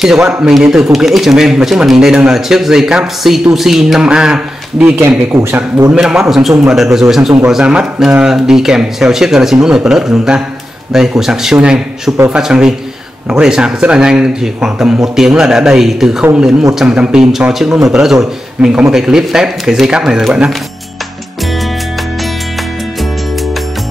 Xin chào các bạn, mình đến từ phụ kiện X.vn và trước mặt mình đây đang là chiếc dây cáp C2C 5A đi kèm cái củ sạc 45W của Samsung và đợt vừa rồi Samsung có ra mắt uh, đi kèm theo chiếc Galaxy Note 10 Plus của chúng ta. Đây củ sạc siêu nhanh, super fast charging. Nó có thể sạc rất là nhanh chỉ khoảng tầm một tiếng là đã đầy từ 0 đến 100% pin cho chiếc Note 10 Plus rồi. Mình có một cái clip test cái dây cáp này rồi các bạn nhé.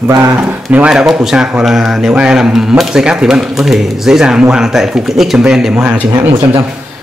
Và nếu ai đã có củ sạc hoặc là nếu ai làm mất dây cáp thì bạn có thể dễ dàng mua hàng tại phụ kiện x.vn để mua hàng chính hãng 100 trăm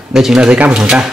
đây chính là dây cáp của chúng ta.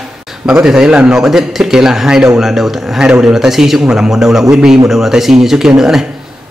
Bạn có thể thấy là nó vẫn thiết, thiết kế là hai đầu là đầu hai đầu đều là tai C chứ không phải là một đầu là USB một đầu là tai C như trước kia nữa này.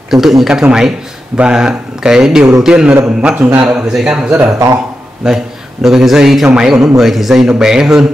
Tương tự như cáp theo máy. Và cái điều đầu tiên nó đập vào mắt chúng ta đó là cái dây cáp nó rất là to. Đây đối với cái dây theo máy của nút 10 thì dây nó bé hơn.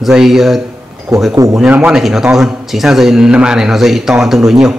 Dây ờ, của cái củ 45W này thì nó to hơn. Chính xác dây 5A này nó dây to tương đối nhiều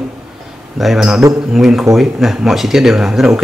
đây và nó đúc nguyên khối. Này, mọi chi tiết đều là rất là ok.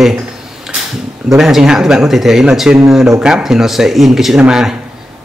Đối với hàng chính hãng thì bạn có thể thấy là trên ờ, đầu cáp thì nó sẽ in cái chữ nam a này.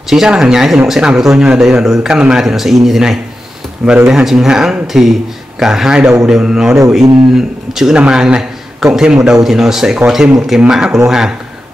Chính xác là hàng nhái thì nó cũng sẽ làm được thôi, nhưng mà đây là đối với cáp nam a thì nó sẽ in như thế này. Và đối với hàng chính hãng thì cả hai đầu đều, nó đều in chữ nam a như này. Cộng thêm một đầu thì nó sẽ có thêm một cái mã của lô hàng,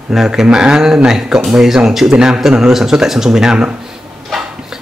là cái mã này, cộng với dòng chữ Việt Nam, tức là nó được sản xuất tại Samsung Việt Nam đó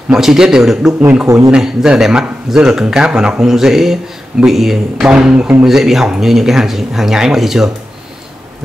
mọi chi tiết đều được đúc nguyên khối như này rất là đẹp mắt rất là cứng cáp và nó không dễ bị bong không dễ bị hỏng như những cái hàng hàng nhái ngoài thị trường.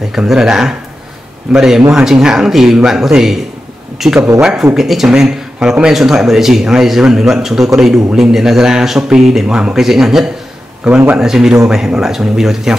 Đây cầm rất là đã. Và để mua hàng chính hãng thì bạn có thể truy cập vào web phụ kiện x.vn hoặc là comment số điện thoại và địa chỉ ngay dưới phần bình luận. Chúng tôi có đầy đủ link đến Lazada, Shopee để mua hàng một cách dễ dàng nhất. Cảm ơn các bạn đã xem video và hẹn gặp lại trong những video tiếp theo.